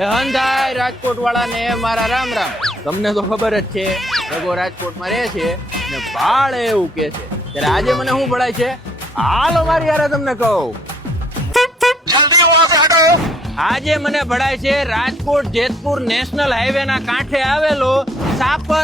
હંધાય રાજકોટ વાળાને મારા રામ રામ. તમને તો ખબર જ છે રઘો રાજકોટમાં રહે છે ને ભાળ એવું કે છે. ત્યારે આજે મને શું ભળાય છે? હાલો મારી યાર તમને કહું. આજે મને ભળાય છે રાજકોટ જેતપુર નેશનલ હાઈવે ના કાંઠે આવેલો સાપર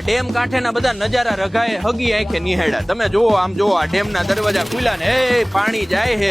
આ ડેમ કાંઠેના બધા નજારા રઘાએ હગી આંખે નિહાળ્યા. તમે જુઓ આમ જુઓ આ ડેમ ના દરવાજા ખુલ્યા ને એ પાણી જાય હે.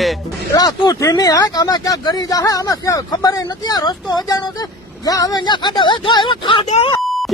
તું ધીમી હાક આમાં ક્યાં ગરી જા હે? આમાં ક્યાં ખબર નથી આ રસ્તો અજાણો છે. જ્યાં હવે ત્યાં ખાડે એ જો એવો ખાડે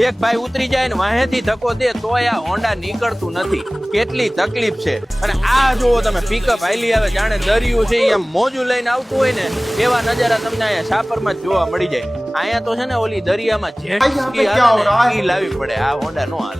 એક ભાઈ ઉતરી જાય ને વાહેથી ધક્કો દે તોય આ હોન્ડા નીકળતું નથી. કેટલી તકલીફ છે. અને આ જુઓ તમે પિકઅપ હાઈલી આવે જાણે દરિયું છે એમ મોજું લઈને આવતું હોય ને એવા નજારા તમને અહીંયા સાપરમાં જોવા મળી જાય. અહીંયા તો છે ને ઓલી દરિયામાં જેટ સ્કી આવે? ને પડે. આ હોન્ડા નો હાલ.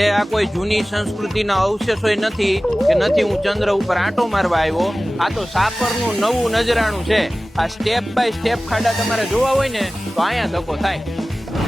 એ આ કોઈ જૂની સંસ્કૃતિના અવશેષોય નથી કે નથી હું ચંદ્ર ઉપર આંટો મારવા આવ્યો. આ તો સાપરનું નવું નજરાણું છે. આ સ્ટેપ બાય સ્ટેપ ખાડા તમારે જોવા હોય ને તો અહીંયા ધક્કો થાય.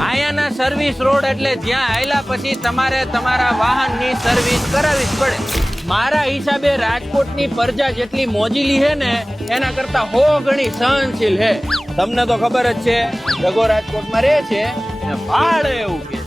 અહીંયાના સર્વિસ રોડ એટલે જ્યાં આયલા પછી તમારે તમારા વાહનની સર્વિસ કરાવવી જ પડે. મારા હિસાબે રાજકોટની પ્રજા જેટલી મોજીલી હે ને એના કરતા હો ઘણી સહનશીલ છે. તમને તો ખબર જ છે, જગો રાજકોટમાં રહે છે ને ભાડે એવું કે.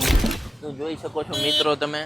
તો જોઈ શકો છો મિત્રો તમે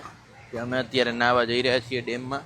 કે અમે અત્યારે નાવા જઈ રહ્યા છીએ ડેમમાં